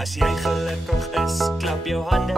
As jy gelukkig is, klap jou hande.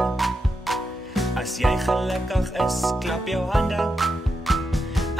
As jy gelukkig is, klap jou hande.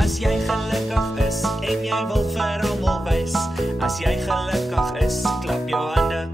As jy gelukkig is en jy wil vir almal wys, as jy gelukkig is, klap jou hande.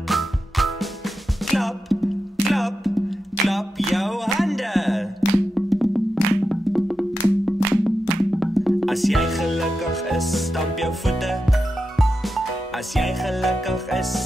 Klap, klap, klap jou hande. As jy gelukkig is, stamp jou voete. As jy gelukkig is.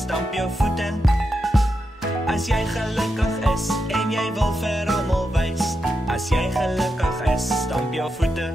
As jy gelukkig is en jy wil vir almal wys, as jy gelukkig is, stamp jou voete.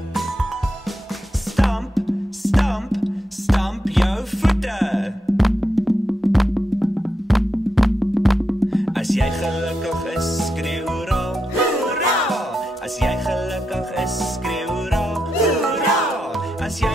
Stamp, stamp, stamp jou voete. As jy gelukkig is, skreeu hoera. Hoera! As jy gelukkig is, skreeu hoera. Hoera! As jy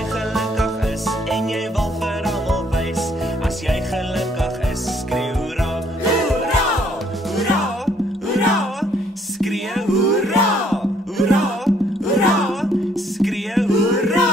skree hoera, hoera, hoera, skree hoera.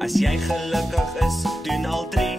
As jy gelukkig is, doen al drie.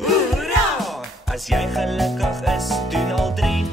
Hoera! As jy gelukkig is, doen al drie.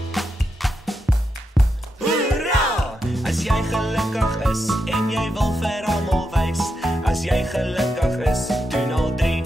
Hoera! As jy gelukkig is en jy wil vir almal wys, as jy gelukkig is, doen al drie.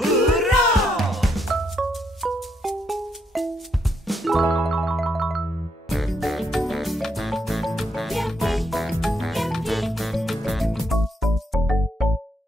Hoera!